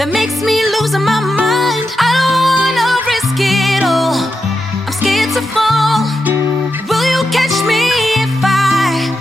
that makes me lose my mind. I don't wanna risk it all. I'm scared to fall. Will you catch me if I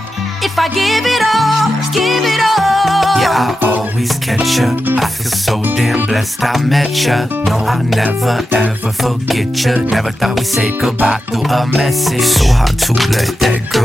if I give it all? Give it all. Yeah, I always catch ya. I feel so damn blessed I met ya. No, I never ever forget ya. Never thought we'd say goodbye through a message. So hard to let that go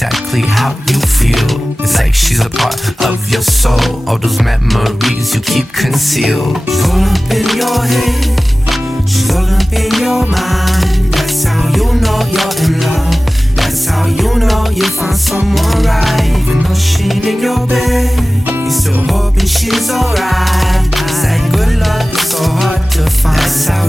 Exactly how you feel. It's like she's a part of your soul. All those memories you keep concealed. She's all up in your head. She's all up in your mind. That's how you know you're in love. That's how you know you found someone right. Even though she in your bed, you're still hoping she's alright. It's like good love is so hard to find. That's how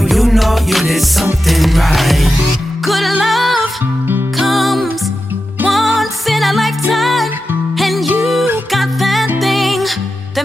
you know you did something right.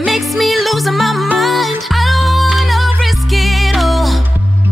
Makes me lose my mind. I don't wanna risk it all.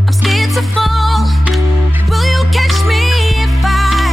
I'm scared to fall. Will you catch me if I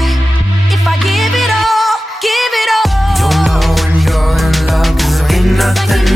if I give it all? Give it all. You'll know when you're in love, cause there ain't nothing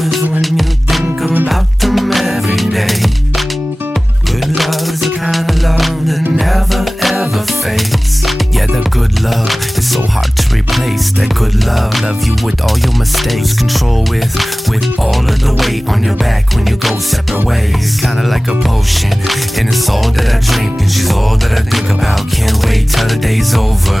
never ever fades. Yeah, the good love is so hard to replace. That good love, love you with all your mistakes. Control with, with all of the weight on your back when you go separate ways. Kinda like a potion, and it's all that I drink, and she's all that I think about. Can't wait till the day's over.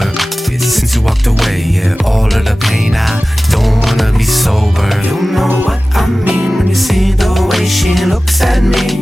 Since you walked away, yeah, all of the pain. I don't wanna be sober. You know what I mean when you see the way she looks at me.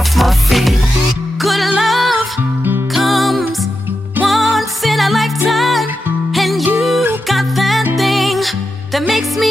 Off my feet. Good love comes once in a lifetime, and you got that thing that makes me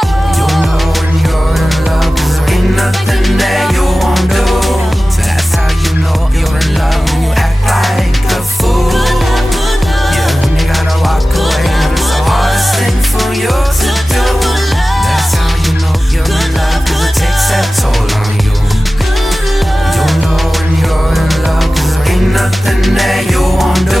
you won't do.